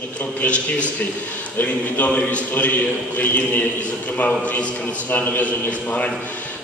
Дмитро Клячківський, він відомий в історії України і, зокрема, українських національно-визвольних змагань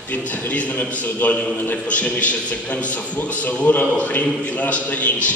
під різними псевдонімами. Найпоширеніший це Сафу- Савура, Охрім, Ілаш та інші.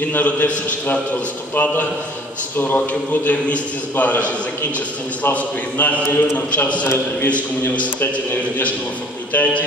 Він народився 4 листопада, 100 років буде в місті Збаражі. Закінчив Станіславську гімназію, навчався в Львівському університеті на юридичному факультеті,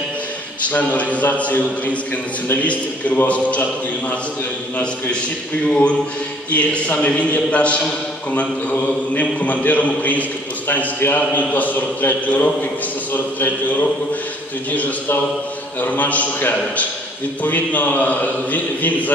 член організації українських націоналістів, керував спочатку юнацькою, сіткою. І саме він є першим головним командиром української повстанської армії до 43-го року, і після 43-го року тоді вже став Роман Шухевич. Відповідно, він,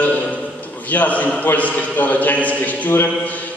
в'язень польських та радянських тюрем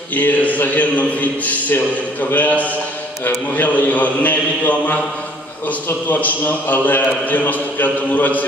і загинув від сил КВС. Е, Могила його невідома остаточно, але в 95-му році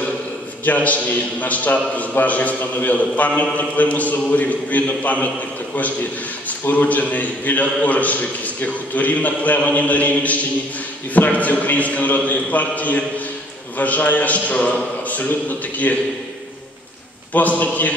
вдячні нащадки з Баржі встановили пам'ятник Климу Савурі. Відповідно, пам'ятник також є споруджений біля Оршиківських хуторів на Клевані на Рівненщині. І фракція Української народної партії вважає, що абсолютно такі постаті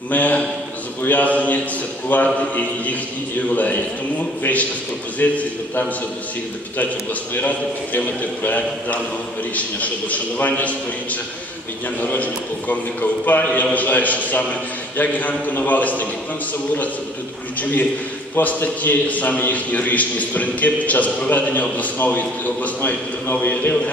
ми зобов'язані святкувати і їхні ювілеї. Тому вийшли з пропозиції, звертаємося до всіх депутатів обласної ради підтримати проект даного рішення щодо вшанування сторіччя від дня народження полковника УПА. І я вважаю, що саме як Іган Коновалець, так і Клим Савура це будуть ключові постаті, саме їхні героїчні сторінки під час проведення обласної, обласної тернової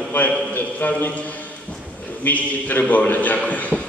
УПА, яка буде в місті Теребовля. Дякую.